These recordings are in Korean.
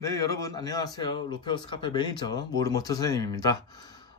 네 여러분 안녕하세요. 루페우스 카페 매니저 모르모토 선생님입니다.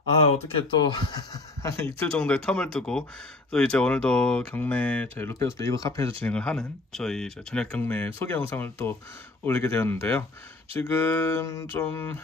아 어떻게 또 한 이틀 정도의 term을 두고 또 이제 오늘도 경매 저희 루페우스 네이버 카페에서 진행을 하는 저희 저녁 경매 소개 영상을 또 올리게 되었는데요. 지금 좀 예,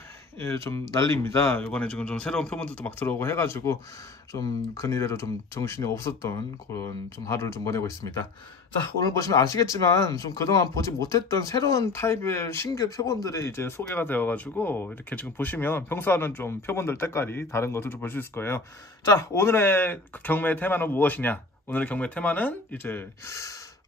좀 난리입니다. 이번에 지금 좀 새로운 표본들도 막 들어오고 해가지고 좀 근이래로 좀 정신이 없었던 그런 좀 하루를 좀 보내고 있습니다. 자, 오늘 보시면 아시겠지만 좀 그동안 보지 못했던 새로운 타입의 신규 표본들이 이제 소개가 되어가지고 이렇게 지금 보시면 평소와는 좀 표본들 때깔이 다른 것을 좀볼 수 있을 거예요. 자, 오늘의 그 경매 테마는 무엇이냐? 오늘의 경매 테마는 이제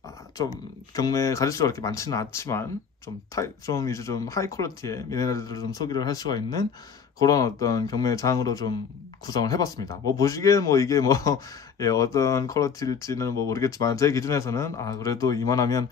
아, 좀 경매 가짓수가 그렇게 많지는 않지만 좀 타이, 좀 이제 좀 high quality의 미네랄들을 좀 소개를 할 수가 있는 그런 어떤 경매 장으로 좀 구성을 해봤습니다. 뭐 보시기에 뭐 이게 뭐 예, 어떤 quality일지는 뭐 모르겠지만 제 기준에서는 아 그래도 이만하면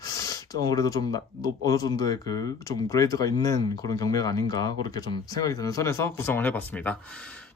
좀 그래도 좀 나, 어느 정도의 그 좀 그레이드가 있는 그런 경매가 아닌가 그렇게 좀 생각이 드는 선에서 구성을 해봤습니다.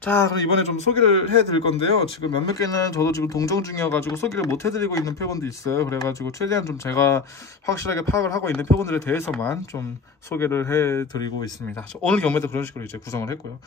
자 그럼 이번에 좀 소개를 해드릴 건데요. 지금 몇몇 개는 저도 지금 동정 중이어가지고 소개를 못 해드리고 있는 표본도 있어요. 그래가지고 최대한 좀 제가 확실하게 파악을 하고 있는 표본들에 대해서만 좀 소개를 해드리고 있습니다. 오늘 경매도 그런 식으로 이제 구성을 했고요.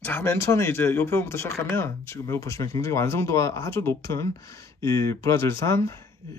자, 맨 처음에 이제 이 표현부터 시작하면 지금 이거 보시면 굉장히 완성도가 아주 높은 이 브라질산 이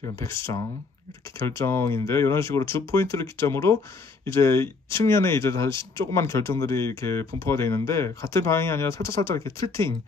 지금 백수정 이렇게 결정인데요. 이런 식으로 주 포인트를 기점으로 이제 측면에 이제 다시 조그만 결정들이 이렇게 분포가 되어 있는데 같은 방향이 아니라 살짝 살짝 이렇게 틀팅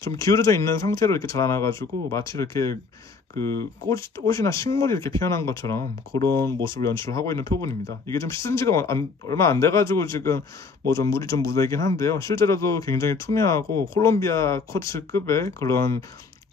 좀 기울어져 있는 상태로 이렇게 자라나가지고 마치 이렇게 그 꽃, 꽃이나 식물이 이렇게 피어난 것처럼 그런 모습을 연출을 하고 있는 표본입니다. 이게 좀 씻은 지가 안, 얼마 안 돼가지고 지금 뭐 좀 물이 좀 묻어있긴 한데요. 실제로도 굉장히 투명하고 콜롬비아 코츠급의 그런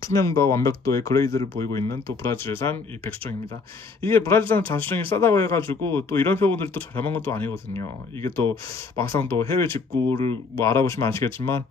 투명도와 완벽도의 grade를 보이고 있는 또 브라질산 이 백수정입니다. 이게 브라질산 자수정이 싸다고 해가지고 또 이런 표본들이 또 저렴한 것도 아니거든요. 이게 또 막상 또 해외 직구를 뭐 알아보시면 아시겠지만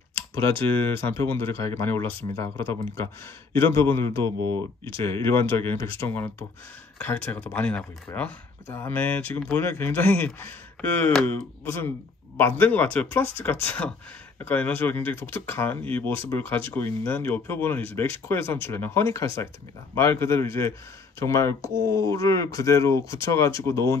브라질산 표본들이 가격이 많이 올랐습니다. 그러다 보니까 이런 표본들도 뭐 이제 일반적인 백수정과는 또 가격 차이가 더 많이 나고 있고요. 그 다음에 지금 보면 굉장히 그 무슨 만든 것 같죠. 플라스틱 같죠. 약간 이런 식으로 굉장히 독특한 이 모습을 가지고 있는 이 표본은 이제 멕시코에서 산출되는 허니칼 사이트입니다. 말 그대로 이제 정말 꿀을 그대로 굳혀가지고 넣은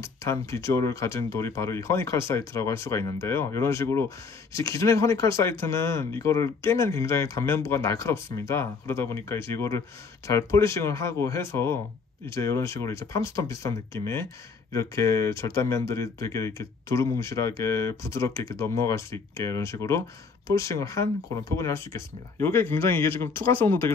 듯한 비주얼을 가진 돌이 바로 이 허니칼 사이트라고 할 수가 있는데요. 이런 식으로 이제 기존의 허니칼 사이트는 이거를 깨면 굉장히 단면부가 날카롭습니다. 그러다 보니까 이제 이거를 잘 polishing을 하고 해서 이제 이런 식으로 이제 palm stone 비슷한 느낌의 이렇게 절단면들이 되게 이렇게 두루뭉실하게 부드럽게 이렇게 넘어갈 수 있게 이런 식으로 폴싱을 한 그런 표본이 할 수 있겠습니다. 이게 굉장히 이게 지금 투과성도 되게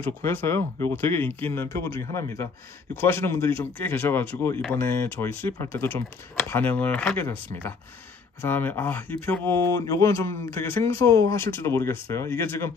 좋고 해서요. 이거 되게 인기 있는 표본 중에 하나입니다. 구하시는 분들이 좀 꽤 계셔가지고 이번에 저희 수입할 때도 좀 반영을 하게 됐습니다. 그 다음에 아 이 표본 요거는 좀 되게 생소하실지도 모르겠어요. 이게 지금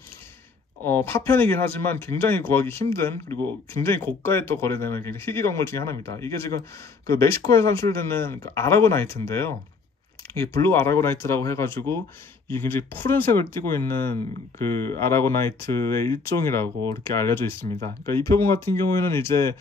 어, 파편이긴 하지만 굉장히 구하기 힘든 그리고 굉장히 고가에 또 거래되는 굉장히 희귀 광물 중에 하나입니다. 이게 지금 그 멕시코에 산출되는 그 아라고나이트인데요. 이게 blue aragonite라고 해가지고 이게 굉장히 푸른색을 띠고 있는 그 aragonite의 일종이라고 이렇게 알려져 있습니다. 그러니까 이 표본 같은 경우에는 이제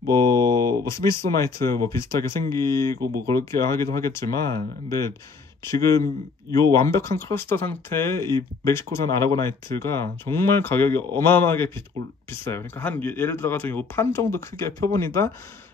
뭐, 뭐 smithsonite 뭐 비슷하게 생기고 뭐 그렇게 하기도 하겠지만 근데 지금 요 완벽한 클러스터 상태의 이 멕시코산 aragonite가 정말 가격이 어마어마하게 비, 비싸요. 그러니까 한 예를 들어가지고 요 판 정도 크기의 표본이다.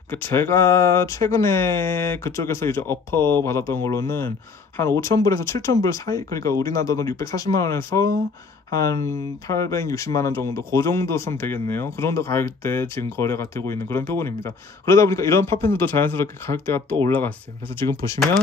그러니까 제가 최근에 그쪽에서 이제 어퍼 받았던 걸로는 한 5,000불에서 7,000불 사이 그러니까 우리나라 돈 640만 원에서 한 860만 원 정도 그 정도 선 되겠네요. 그 정도 가격대 지금 거래가 되고 있는 그런 표본입니다. 그러다 보니까 이런 파편들도 자연스럽게 가격대가 또 올라갔어요. 그래서 지금 보시면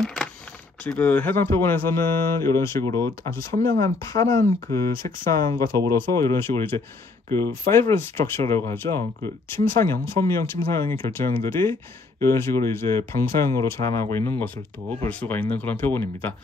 지금 해당 표본에서는 이런 식으로 아주 선명한 파란 그 색상과 더불어서 이런 식으로 이제 그 fibrous structure라고 하죠. 그 침상형, 섬유형 침상형의 결정들이 이런 식으로 이제 방사형으로 자라나고 있는 것을 또 볼 수가 있는 그런 표본입니다.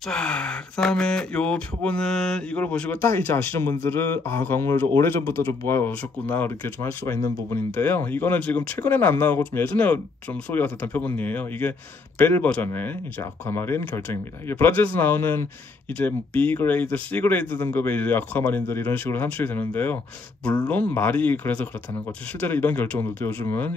자, 그 다음에 요 표본은 이걸 보시고 딱 이제 아시는 분들은 아, 광물을 좀 오래전부터 좀 모아오셨구나 이렇게 좀 할 수가 있는 부분인데요. 이거는 지금 최근에는 안 나오고 좀 예전에 좀 소개가 됐던 표본이에요. 이게 베릴 버전의 이제 아쿠아마린 결정입니다. 이게 브라질에서 나오는 이제 B grade, C grade 등급의 이제 아쿠아마린들이 이런 식으로 산출이 되는데요. 물론 말이 그래서 그렇다는 거죠. 실제로 이런 결정들도 요즘은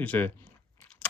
이제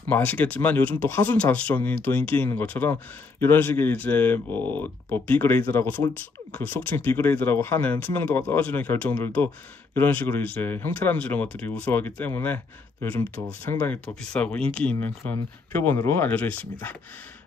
뭐 아시겠지만 요즘 또 화순 자수정이 또 인기 있는 것처럼 이런 식의 이제 뭐, 뭐 B grade라고 속, 그 속칭 B grade라고 하는 투명도가 떨어지는 결정들도 이런 식으로 이제 형태라든지 이런 것들이 우수하기 때문에 요즘 또 상당히 또 비싸고 인기 있는 그런 표본으로 알려져 있습니다.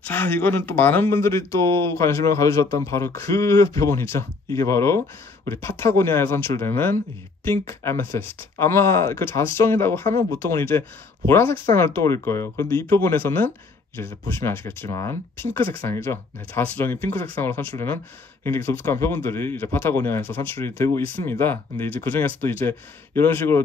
자, 이거는 또 많은 분들이 또 관심을 가져주셨던 바로 그 표본이죠. 이게 바로 우리 파타고니아에 산출되는 이 pink amethyst. 아마 그 자수정이라고 하면 보통은 이제 보라색 상을 떠올릴 거예요. 그런데 이 표본에서는 이제 보시면 아시겠지만 핑크 색상이죠. 네, 자수정이 핑크 색상으로 산출되는 굉장히 독특한 표본들이 이제 파타고니아에서 산출이 되고 있습니다. 근데 이제 그 중에서도 이제 이런 식으로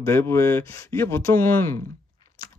내부에 이게 보통은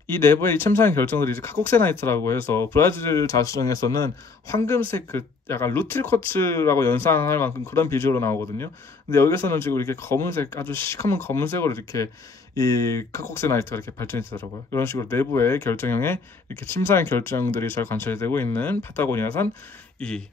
이 내부의 이 침상의 결정들이 이제 cacoxenite라고 해서 브라질 자수정에서는 황금색 그 약간 rutile quartz라고 연상할 만큼 그런 비주얼로 나오거든요. 근데 여기서는 지금 이렇게 검은색 아주 시커먼 검은색으로 이렇게 이 cacoxenite가 이렇게 발전이 되더라고요. 이런 식으로 내부의 결정형에 이렇게 침상의 결정들이 잘 관찰이 되고 있는 파타고니아산 이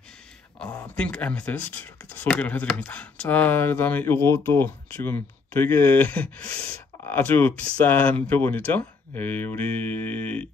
어, pink amethyst 이렇게 또 소개를 해드립니다. 자, 그다음에 요것도 지금 되게 아주 비싼 표본이죠. 우리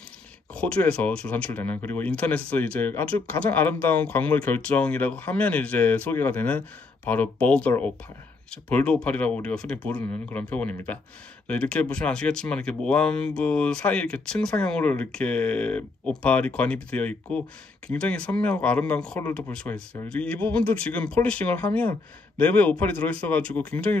호주에서 주 산출되는 그리고 인터넷에서 이제 아주 가장 아름다운 광물 결정이라고 하면 이제 소개가 되는 바로 boulder opal 이제 boulder opal이라고 우리가 흔히 부르는 그런 표본입니다. 이렇게 보시면 아시겠지만 이렇게 모암부 사이 이렇게 층상형으로 이렇게 오팔이 관입이 되어 있고 굉장히 선명하고 아름다운 컬러도 볼 수가 있어요. 이 부분도 지금 polishing을 하면 내부에 오팔이 들어있어가지고 굉장히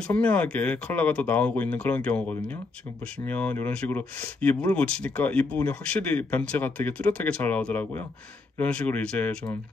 선명하게 컬러가 또 나오고 있는 그런 경우거든요. 지금 보시면 이런 식으로 이게 물을 묻히니까 이 부분이 확실히 변체가 되게 뚜렷하게 잘 나오더라고요. 이런 식으로 이제 좀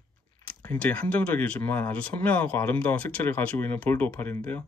굉장히 한정적이지만 아주 선명하고 아름다운 색채를 가지고 있는 볼드 오팔인데요.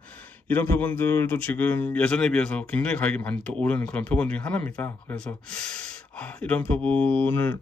이런 표본들도 지금 예전에 비해서 굉장히 가격이 많이 또 오르는 그런 표본 중에 하나입니다. 그래서 아, 이런 표본을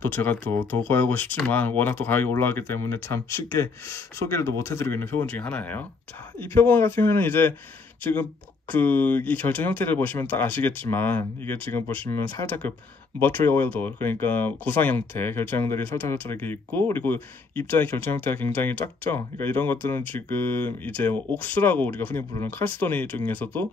또 제가 또 더 구하고 싶지만 워낙 또 가격이 올라왔기 때문에 참 쉽게 소개를 또 못해드리고 있는 표본 중에 하나예요. 자, 이 표본 같은 경우는 이제 지금 그 이 결정 형태를 보시면 딱 아시겠지만 이게 지금 보시면 살짝 그 botryoidal 그러니까 구상 형태 결정들이 살짝 살짝 이렇게 있고 그리고 입자의 결정 형태가 굉장히 작죠. 그러니까 이런 것들은 지금 이제 옥수라고 우리가 흔히 부르는 chalcedony 중에서도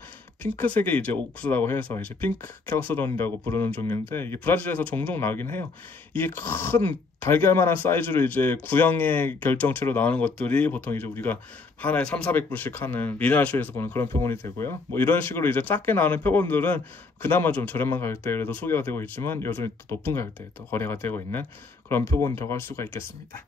핑크색의 이제 옥수라고 해서 이제 핑크 칼스톤이라고 부르는 종류인데 이게 브라질에서 종종 나긴 해요. 이게 큰 달걀만한 사이즈로 이제 구형의 결정체로 나오는 것들이 보통 이제 우리가 하나에 3, 400불씩 하는 미네랄쇼에서 보는 그런 표본이 되고요. 뭐 이런 식으로 이제 작게 나오는 표본들은 그나마 좀 저렴한 가격대에 그래도 소개가 되고 있지만 여전히 또 높은 가격대에 또 거래가 되고 있는 그런 표본이라고 할 수가 있겠습니다.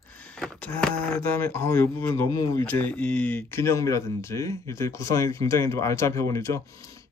자, 그다음에 아, 이 부분 너무 이제 이 균형미라든지 이제 구성이 굉장히 좀 알찬 표본이죠.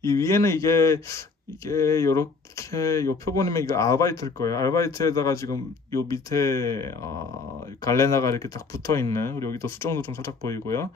이 위에는 이게 이게 이렇게 요 표본이면 이거 아르바이트일 거예요. 아르바이트에다가 지금 요 밑에 어, 갈레나가 이렇게 딱 붙어 있는 그리고 여기도 수정도 좀 살짝 보이고요.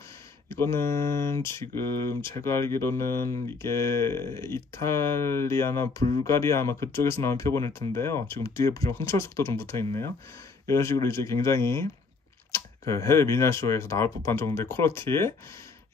이거는 지금 제가 알기로는 이게 이탈리아나 불가리아 아마 그쪽에서 나온 표본일 텐데요. 지금 뒤에 보시면 흥철 속도 좀 붙어 있네요. 이런 식으로 이제 굉장히 그 해외 미나쇼에서 나올 법한 정도의 퀄리티의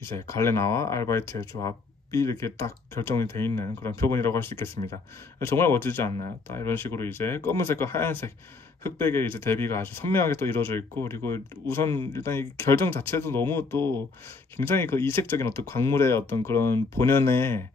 이제 갈레나와 알바이트의 조합 이렇게 딱 결정이 돼 있는 그런 표본이라고 할 수 있겠습니다. 정말 멋지지 않나요? 딱 이런 식으로 이제 검은색과 하얀색 흑백의 이제 대비가 아주 선명하게 또 이루어져 있고 그리고 우선 일단 이 결정 자체도 너무 또 굉장히 그 이색적인 어떤 광물의 어떤 그런 본연의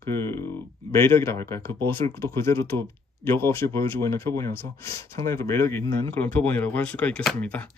그 매력이라고 할까요? 그 멋을 또 그대로 또 여과 없이 보여주고 있는 표본이어서 상당히 또 매력이 있는 그런 표본이라고 할 수가 있겠습니다.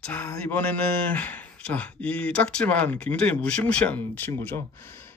자 이번에는 자 이 작지만 굉장히 무시무시한 친구죠.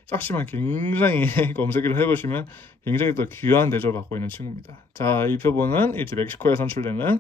작지만 굉장히 검색을 해보시면 굉장히 또 귀한 대접을 받고 있는 친구입니다. 자, 이 표본은 이제 멕시코에 산출되는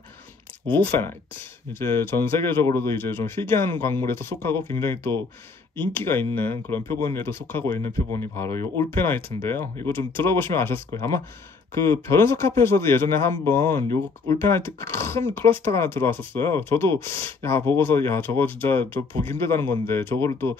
wulfenite. 이제 전 세계적으로도 이제 좀 희귀한 광물에서 속하고 굉장히 또 인기가 있는 그런 표본에도 속하고 있는 표본이 바로 이 wulfenite인데요. 이거 좀 들어보시면 아셨을 거예요. 아마 그 별연석 카페에서도 예전에 한번 요 wulfenite 큰 cluster가 하나 들어왔었어요. 저도 야 보고서 야 저거 진짜 저 보기 힘들다는 건데 저거를 또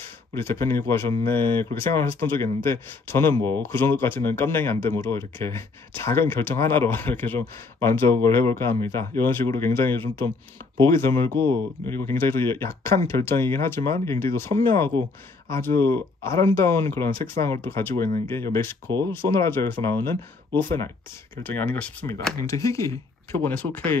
우리 대표님이 구하셨네 그렇게 생각을 했었던 적이 있는데 저는 뭐 그 정도까지는 깜냥이 안 되므로 이렇게 작은 결정 하나로 이렇게 좀 만족을 해볼까 합니다. 이런 식으로 굉장히 좀 좀 보기 드물고 그리고 굉장히 또 약한 결정이긴 하지만 굉장히 또 선명하고 아주 아름다운 그런 색상을 또 가지고 있는 게 이 멕시코 소노라저에서 나오는 울페나이트 결정이 아닌가 싶습니다. 굉장히 희귀 표본에 속해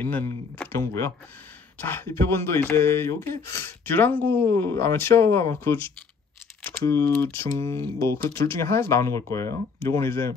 있는 경우고요. 자, 이 표본도 이제 요게 듀랑고 아마 치와와 아마 그 그 중 뭐 그 둘 중에 하나에서 나오는 걸 거예요. 요거는 이제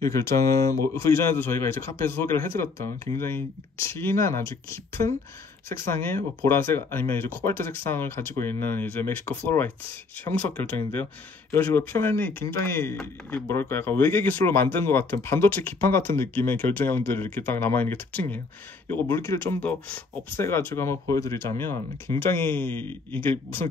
이 결정은 뭐 그 이전에도 저희가 이제 카페에서 소개를 해드렸던 굉장히 진한 아주 깊은 색상의 뭐 보라색 아니면 이제 코발트 색상을 가지고 있는 이제 멕시코 fluorite 형석 결정인데요. 이런 식으로 표면이 굉장히 뭐랄까 약간 외계 기술로 만든 것 같은 반도체 기판 같은 느낌의 결정형들이 이렇게 딱 남아 있는 게 특징이에요. 이거 물기를 좀 더 없애가지고 한번 보여드리자면 굉장히 이게 무슨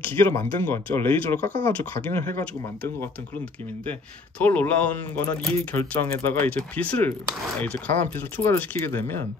기계로 만든 것 같죠. 레이저로 깎아가지고 각인을 해가지고 만든 것 같은 그런 느낌인데 더 놀라운 거는 이 결정에다가 이제 빛을 이제 강한 빛을 추가를 시키게 되면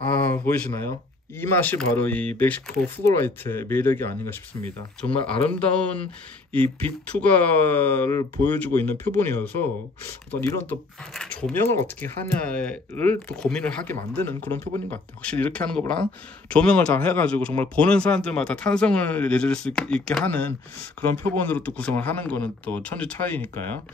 아 보이시나요? 이 맛이 바로 이 멕시코 fluorite의 매력이 아닌가 싶습니다. 정말 아름다운 이 비투가를 보여주고 있는 표본이어서 어떤 이런 또 조명을 어떻게 하냐를 또 고민을 하게 만드는 그런 표본인 것 같아요. 확실히 이렇게 하는 것보다 조명을 잘 해가지고 정말 보는 사람들마다 탄성을 내줄 수 있게 하는 그런 표본으로 또 구성을 하는 거는 또 천지 차이니까요.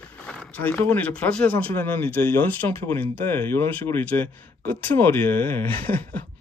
자, 이 표본이 이제 브라질에 산출되는 이제 연수정 표본인데 이런 식으로 이제 끄트머리에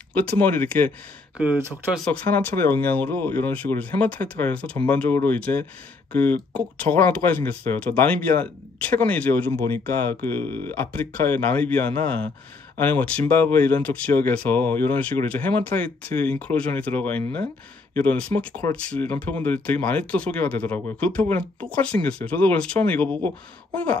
끄트머리 이렇게 그 적철석 산화철의 영향으로 이런 식으로 hematite가 해서 전반적으로 이제 그 꼭 저거랑 똑같이 생겼어요. 저 나미비아 최근에 이제 요즘 보니까 그 아프리카의 나미비아나 아니 뭐 짐바브웨 이런 쪽 지역에서 이런 식으로 이제 hematite inclusion이 들어가 있는 이런 smoky quartz 이런 표본들이 되게 많이 또 소개가 되더라고요. 그 표본은 똑같이 생겼어요. 저도 그래서 처음에 이거 보고 어 이거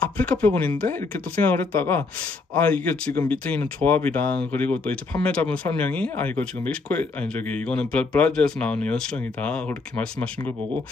아프리카 표본인데 이렇게 또 생각을 했다가 아 이게 지금 밑에 있는 조합이랑 그리고 또 이제 판매자분 설명이 아 이거 지금 멕시코에 아니 저기 이거는 브라, 브라질에서 나오는 연수정이다 그렇게 말씀하신 걸 보고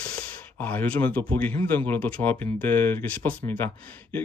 아 요즘은 또 보기 힘든 그런 또 조합인데 이렇게 싶었습니다.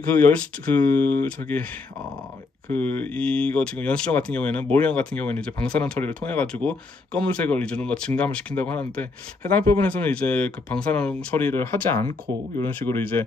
그 열수 그 저기 어 그 이거 지금 연수정 같은 경우에는 모리안 같은 경우에는 이제 방사능 처리를 통해 가지고 검은색을 이제 좀 더 증감을 시킨다고 하는데 해당 부분에서는 이제 그 방사능 처리를 하지 않고 이런 식으로 이제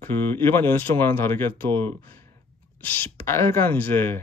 그 일반 연수정과는 다르게 또 빨간 이제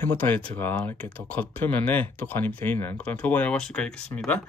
hematite가 이렇게 또 겉표면에 또 되어 있는 그런 표본이라고 할 수가 있겠습니다.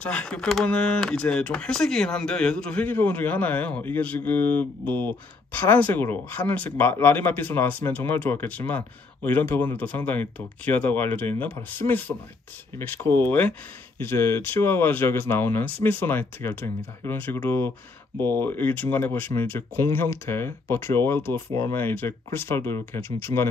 자, 이 표본은 이제 좀 회색이긴 한데요. 얘도 좀 희귀 표본 중에 하나예요. 이게 지금 뭐 파란색으로 하늘색 마, larimar빛으로 나왔으면 정말 좋았겠지만 뭐 이런 표본들도 상당히 또 귀하다고 알려져 있는 바로 smithsonite. 이 멕시코의 이제 치와와 지역에서 나오는 smithsonite 결정입니다. 이런 식으로 뭐 여기 중간에 보시면 이제 공 형태 botryoidal form의 이제 크리스탈도 이렇게 중, 중간에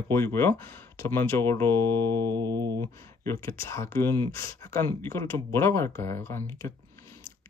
보이고요. 전반적으로 이렇게 작은 약간 이거를 좀 뭐라고 할까요? 약간 이렇게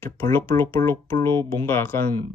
이렇게 볼록볼록볼록볼록 뭔가 약간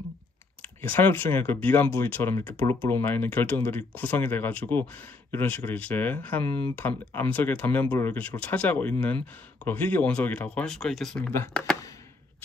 삼엽충의 그 미간 부위처럼 이렇게 볼록볼록 나 있는 결정들이 구성이 돼가지고 이런 식으로 이제 한 담, 암석의 단면부를 이렇게 식으로 차지하고 있는 그런 희귀 원석이라고 할 수가 있겠습니다.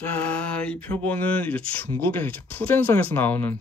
자, 이 표본은 이제 중국의 이제 푸젠성에서 나오는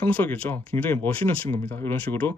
형석이죠. 굉장히 멋있는 친구입니다. 이런 식으로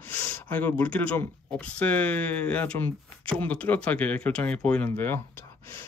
아 이거 물기를 좀 없애야 좀 조금 더 뚜렷하게 결정이 보이는데요. 자,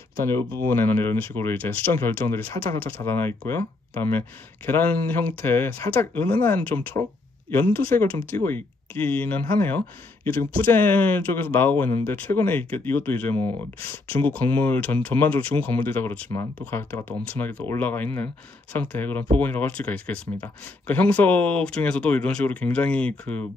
일단 이 부분에는 이런 식으로 이제 수정 결정들이 살짝 살짝 자라나 있고요. 그다음에 계란 형태 살짝 은은한 좀 초록 연두색을 좀 띠고 있기는 하네요. 이게 지금 푸젠 쪽에서 나오고 있는데 최근에 이것도 이제 뭐 중국 광물 전 전반적으로 중국 광물들이다 그렇지만 또 가격대가 또 엄청나게 또 올라가 있는 상태의 그런 표본이라고 할 수가 있겠습니다. 그러니까 형석 중에서도 이런 식으로 굉장히 그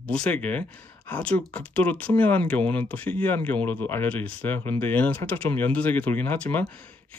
무색의 아주 극도로 투명한 경우는 또 희귀한 경우로도 알려져 있어요. 그런데 얘는 살짝 좀 연두색이 돌긴 하지만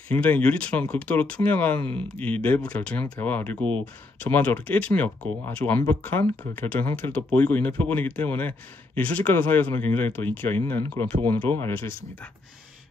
굉장히 유리처럼 극도로 투명한 이 내부 결정 형태와 그리고 전반적으로 깨짐이 없고 아주 완벽한 그 결정 상태를 또 보이고 있는 표본이기 때문에 이 수집가들 사이에서는 굉장히 또 인기가 있는 그런 표본으로 알려져 있습니다.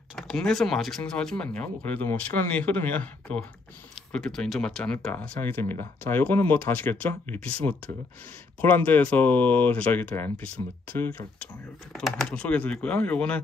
자, 국내에서는 뭐 아직 생소하지만요. 뭐 그래도 뭐 시간이 흐르면 또 그렇게 또 인정받지 않을까 생각이 됩니다. 자, 요거는 뭐 다 아시겠죠? 이 비스무트. 폴란드에서 제작이 된 비스무트 결정. 이렇게 또 좀 소개해 드리고요. 요거는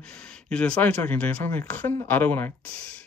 이제 사이즈가 굉장히 상당히 큰 aragonite.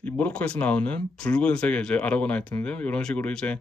이 모로코에서 나오는 붉은색의 이제 aragonite인데요. 이런 식으로 이제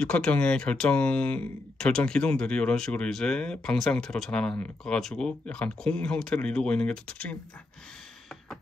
육각형의 결정 결정 기둥들이 이런 식으로 이제 방사 형태로 자라난 거 가지고 약간 공 형태를 이루고 있는 게 또 특징입니다.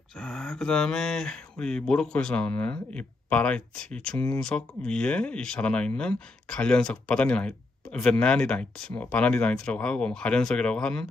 자, 그 다음에 우리 모로코에서 나오는 이 barite 이 중석 위에 이 자라나 있는 갈연석 vanadinite vanadinite 뭐 vanadinite라고 하고 뭐 갈연석이라고 하는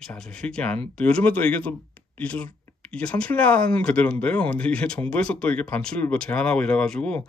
이제 아주 희귀한 또 요즘에 또 이게 또 이제 이게 산출량 그대로인데요. 근데 이게 정부에서 또 이게 반출을 뭐 제한하고 이래가지고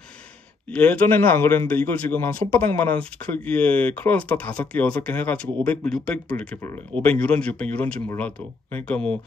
예전에는 안 그랬는데 이거 지금 한 손바닥만한 크기의 클러스터 다섯 개 여섯 개 해가지고 500불 600불 이렇게 불러요. 500유로인지 600유로인지 몰라도 그러니까 뭐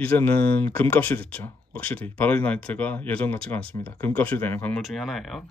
이제는 금값이 됐죠. 확실히 vanadinite가 예전 같지가 않습니다. 금값이 되는 광물 중에 하나예요.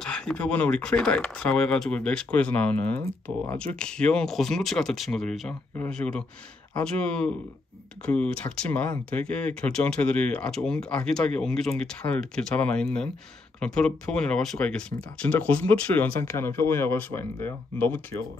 자, 이 표본은 우리 creedite라고 해가지고 멕시코에서 나오는 또 아주 귀여운 고슴도치 같은 친구들이죠. 이런 식으로 아주 그 작지만 되게 결정체들이 아주 옹, 아기자기 옹기종기 잘 이렇게 자라나 있는 그런 표, 표본이라고 할 수가 있겠습니다. 진짜 고슴도치를 연상케 하는 표본이라고 할 수가 있는데요. 너무 귀여워요.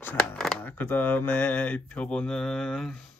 자, 그 다음에 이 표본은 자,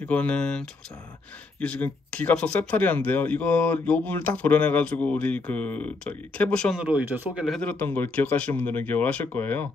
이거는 보자. 이게 지금 기갑석 셉타리아인데요. 이거 요불 딱 도려내 가지고 우리 그 저기 캐브션으로 이제 소개를 해드렸던 걸 기억하시는 분들은 기억을 하실 거예요.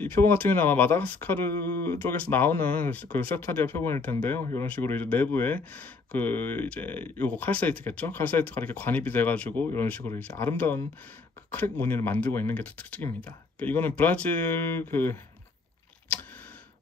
이 표본 같은 경우는 아마 마다가스카르 쪽에서 나오는 그 셉타리아 표본일 텐데요. 이런 식으로 이제 내부에 그 이제 요거 칼사이트겠죠? 칼사이트가 이렇게 관입이 돼가지고 이런 식으로 이제 아름다운 그 crack 무늬를 만들고 있는 게 특징입니다. 그러니까 이거는 브라질 그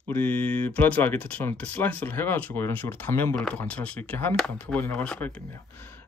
우리 브라질 agate처럼 슬라이스를 해가지고 이런 식으로 단면부를 또 관찰할 수 있게 하는 그런 표본이라고 할 수가 있겠네요.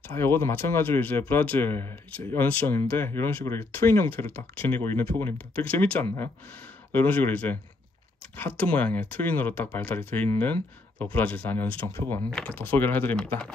자, 이것도 마찬가지로 이제 브라질 이제 연수정인데 이런 식으로 twin 형태를 딱 지니고 있는 표본입니다. 되게 재밌지 않나요? 이런 식으로 이제 하트 모양의 트윈으로 딱 발달이 되어 있는 브라질산 연수정 표본 이렇게 또 소개를 해드립니다.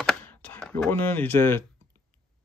자, 요거는 이제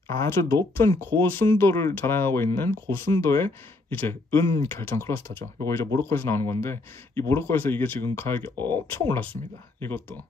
아주 높은 고순도를 자랑하고 있는 고순도의 이제 은 결정 클러스터죠. 이거 이제 모로코에서 나오는 건데 이 모로코에서 이게 지금 가격이 엄청 올랐습니다. 이것도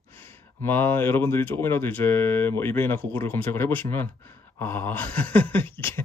아마 여러분들이 조금이라도 이제 뭐 이베이나 구글을 검색을 해보시면 아 이게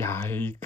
야이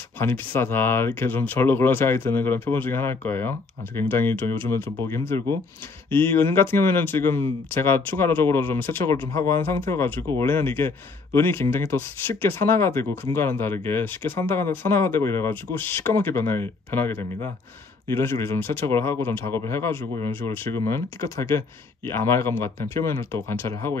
많이 비싸다 이렇게 좀 절로 그런 생각이 드는 그런 표본 중에 하나일 거예요. 아주 굉장히 좀 요즘은 좀 보기 힘들고 이 은 같은 경우에는 지금 제가 추가적으로 좀 세척을 좀 하고 한 상태여가지고 원래는 이게 은이 굉장히 또 쉽게 산화가 되고 금과는 다르게 쉽게 산화가, 산화가 되고 이래가지고 시꺼멓게 변해, 변하게 됩니다. 이런 식으로 좀 세척을 하고 좀 작업을 해가지고 이런 식으로 지금은 깨끗하게 이 아말감 같은 표면을 또 관찰을 하고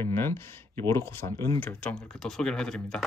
있는 이 모로코산 은 결정 이렇게 또 소개를 해드립니다.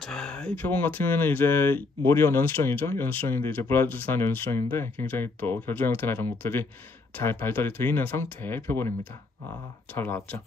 자, 이 표본 같은 경우에는 이제 모리온 연수정이죠. 연수정인데 이제 브라질산 연수정인데 굉장히 또 결정 형태나 이런 것들이 잘 발달이 되어 있는 상태의 표본입니다. 아, 잘 나왔죠.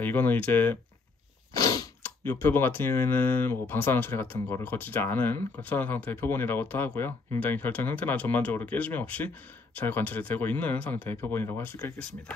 이거는 이제 요표본 같은 경우에는 뭐 방사능 처리 같은 거를 거치지 않은 선한 상태의 표본이라고도 하고요. 굉장히 결정 형태나 전반적으로 깨짐이 없이 잘 관찰이 되고 있는 상태의 표본이라고 할 수가 있겠습니다.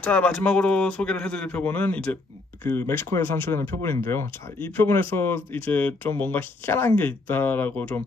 자 마지막으로 소개를 해드릴 표본은 이제 그 멕시코에서 산출되는 표본인데요. 자이 표본에서 이제 좀 뭔가 희한한 게 있다라고 좀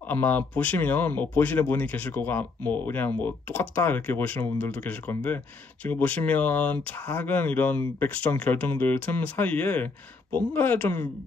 아마 보시면 뭐 보시는 분이 계실 거고 아, 뭐 그냥 뭐 똑같다 이렇게 보시는 분들도 계실 건데 지금 보시면 작은 이런 백수정 결정들 틈 사이에 뭔가 좀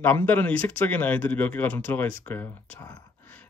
남다른 이색적인 아이들이 몇 개가 좀 들어가 있을 거예요. 자,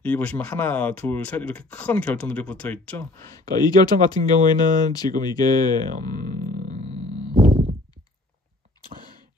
이 보시면 하나, 둘, 셋 이렇게 큰 결정들이 붙어 있죠. 그러니까 이 결정 같은 경우에는 지금 이게 음...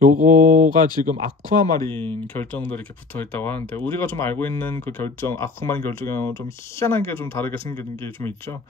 요거가 지금 아쿠아마린 결정들이 이렇게 붙어 있다고 하는데 우리가 좀 알고 있는 그 결정 아쿠아마린 결정이랑 좀 희한하게 좀 다르게 생기는 게 좀 있죠.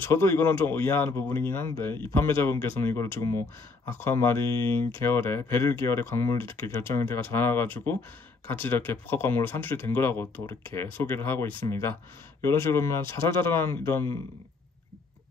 저도 이거는 좀 의아한 부분이긴 한데 이 판매자분께서는 이거를 지금 뭐 아쿠아마린 계열의 베릴 계열의 광물이 이렇게 결정형태가 자라나가지고 같이 이렇게 복합 광물로 산출이 된 거라고 또 이렇게 소개를 하고 있습니다. 이런 식으로 보면 자잘자잘한 이런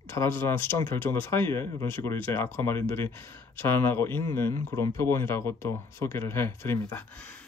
자잘자잘한 수정 결정들 사이에 이런 식으로 이제 아쿠아마린들이 자라나고 있는 그런 표본이라고 또 소개를 해 드립니다.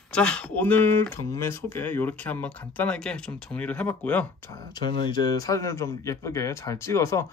자 오늘 경매 소개 이렇게 한번 간단하게 좀 정리를 해봤고요. 자 저는 이제 사진을 좀 예쁘게 잘 찍어서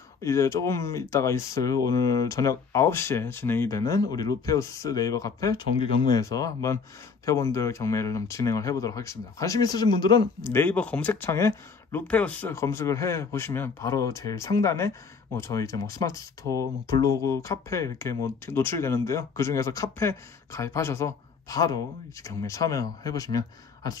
이제 조금 있다가 있을 오늘 저녁 9시에 진행이 되는 우리 루페우스 네이버 카페 정규 경매에서 한번 표본들 경매를 좀 진행을 해보도록 하겠습니다. 관심 있으신 분들은 네이버 검색창에 루페우스 검색을 해 보시면 바로 제일 상단에 뭐 저희 이제 뭐 스마트 스토어, 뭐 블로그, 카페 이렇게 뭐 노출이 되는데요. 그 중에서 카페 가입하셔서 바로 경매 참여해 보시면 아주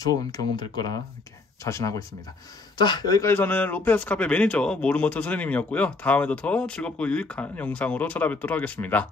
좋은 경험 될 거라 이렇게 자신하고 있습니다. 자 여기까지 저는 루페우스 카페 매니저 모르모토 선생님이었고요. 다음에도 더 즐겁고 유익한 영상으로 찾아뵙도록 하겠습니다.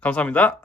감사합니다.